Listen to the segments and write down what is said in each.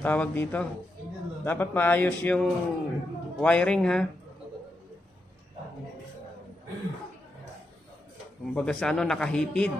tawag dito. Dapat maayos yung wiring ha. Kumbaga sa ano, nakahipid.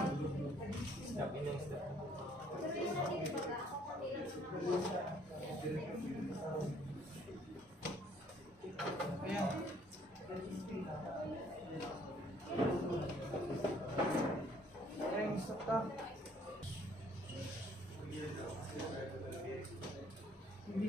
Ayan,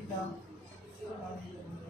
的，啊。